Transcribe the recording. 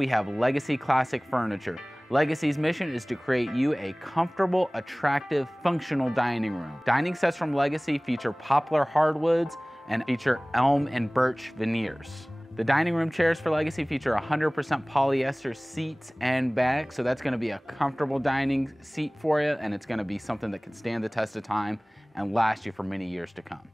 we have Legacy Classic Furniture. Legacy's mission is to create you a comfortable, attractive, functional dining room. Dining sets from Legacy feature poplar hardwoods and feature elm and birch veneers. The dining room chairs for Legacy feature 100% polyester seats and backs, so that's gonna be a comfortable dining seat for you, and it's gonna be something that can stand the test of time and last you for many years to come.